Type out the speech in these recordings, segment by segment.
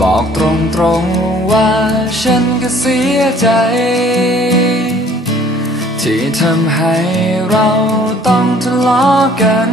บอกตรงๆว่าฉันก็เสียใจ ที่ทำให้เราต้องทะเลาะกัน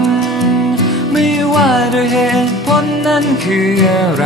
ไม่ว่าด้วยเหตุผลนั้นคืออะไร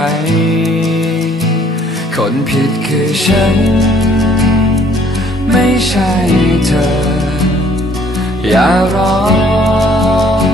คนผิดคือฉัน ไม่ใช่เธอ อย่าร้อง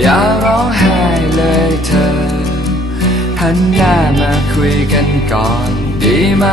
อย่าร้องไห้เลยเธอ หันหน้ามา คุยกันก่อนดีไหม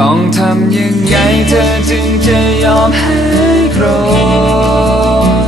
ต้องทำยังไงเธอจึงจะยอมให้โกร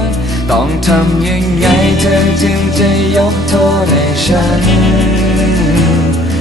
ธ ต้องทำยังไงเธอจึงจะยกโทษให้ฉัน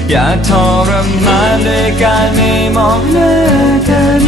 อย่าทรมานด้วยการไม่มองหน้ากัน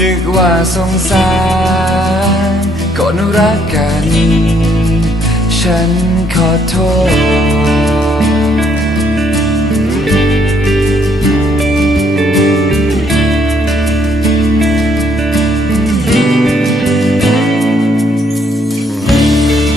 นึกว่าสงสารคนรักกัน ฉันขอโทษ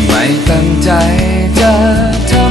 ไม่ตั้งใจจะทำ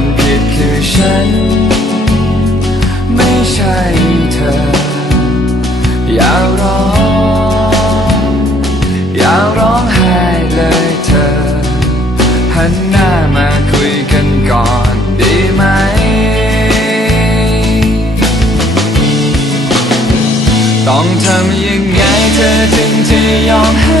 ต้องทำยังไงเธอจึงจะยอมให้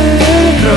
โกร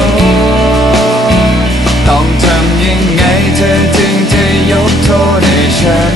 ธต้องทำยังไงเธอจึงจะยกโทษให้ฉัน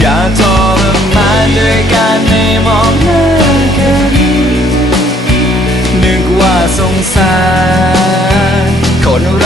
อย่าทรมานด้วยการไม่มองหน้ากัน นึกว่าสงสารคนรั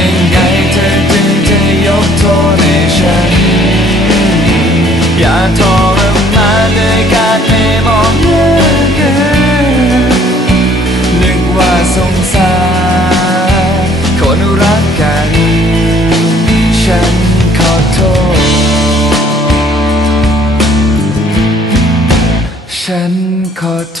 ขอโท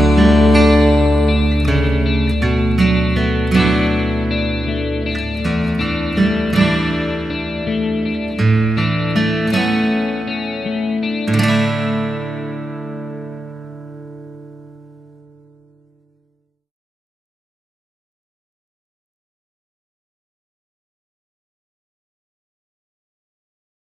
ษ